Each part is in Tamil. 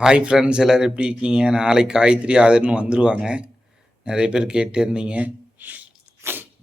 ஹாய் ஃப்ரெண்ட்ஸ் எல்லோரும் எப்படி இருக்கீங்க? நாளைக்கு காயத்ரி ஆதர்னு வந்துடுவாங்க நிறைய பேர் கேட்டே இருந்தீங்க.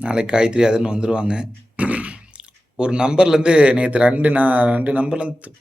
நாளைக்கு காயத்ரி ஆதர்னு வந்துடுவாங்க ஒரு நம்பர்லேருந்து நேற்று ரெண்டு நான் ரெண்டு நம்பர்லேருந்து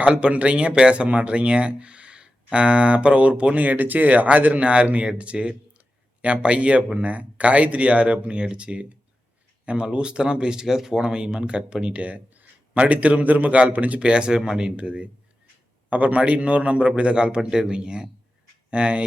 கால் பண்ணுறீங்க பேச மாட்றீங்க. அப்புறம் ஒரு பொண்ணு கேட்டுச்சு ஆதிரன் யாருன்னு கேட்டுச்சு. என் பையன் அப்படின்னேன் காயத்ரி யார் அப்படின்னு கேட்டுச்சு. ஏம்மா லூஸ் தானே பேசிட்டுக்காது ஃபோனை வைமான்னு கட் பண்ணிட்டேன். மறுபடியும் திரும்ப திரும்ப கால் பண்ணிச்சு பேசவே மாட்டேன்றது. அப்புறம் மறுபடியும் இன்னொரு நம்பர் அப்படி தான் கால் பண்ணிட்டே இருந்தீங்க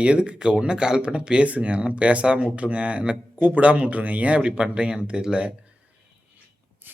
எதுக்கு ஒன்று கால் பண்ண பேசுங்க. எல்லாம் பேசாமல் விட்ருங்க என்ன கூப்பிடாமல் விட்ருங்க ஏன் இப்படி பண்ணுறீங்கன்னு தெரியல.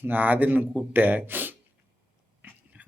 நான் ஆதின்னு கூப்பிட்டேன்.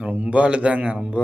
ரொம்ப அழுதாங்க. ரொம்ப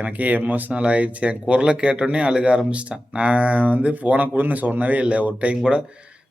எனக்கே எமோஷ்னல் ஆகிடுச்சு என் குரலை கேட்டோடனே அழுக ஆரம்பிச்சிட்டேன். நான் வந்து ஃபோனை கொடுன்னு சொன்னவே இல்லை. ஒரு டைம் கூட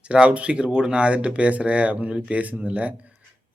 சரி அவுட் ஸ்பீக்கர் போடு. நான் அதுன்ட்டு பேசுகிறேன் அப்படின்னு சொல்லி பேசுனதில்லை.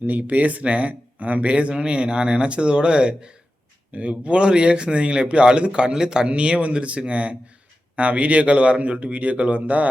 இன்றைக்கி பேசுனேன். பேசணுன்னு நான் நினச்சதோட இவ்வளோ ரியாக்ஷன் நீங்களே எப்படி அழுது கண்ணிலே தண்ணியே வந்துருச்சுங்க. நான் வீடியோ கால் வரேன்னு சொல்லிட்டு வீடியோ கால் வந்தால்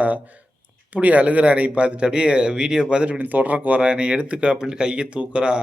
அப்படி அழுகிறானே பார்த்துட்டு? அப்படியே வீடியோ பார்த்துட்டு இப்படி தொடரக்கு வரேன் என்னை எடுத்துக்க அப்படின்ட்டு கையை தூக்குறா.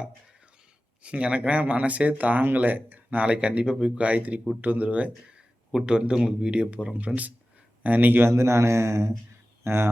எனக்குனா மனசே தாங்கலை. நாளைக்கு கண்டிப்பாக போய் காய்கறி கூப்பிட்டு வந்துடுவேன் கூப்பிட்டு வந்துட்டு உங்களுக்கு வீடியோ போகிறேன் ஃப்ரெண்ட்ஸ் இன்றைக்கி வந்து நான்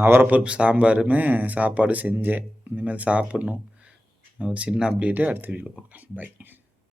அவரைப்பருப்பு சாம்பாருமே சாப்பாடு செஞ்சேன். இனிமேல் சாப்பிட்ணும். ஒரு சின்ன அப்டேட்டு அடுத்த வீடியோ பை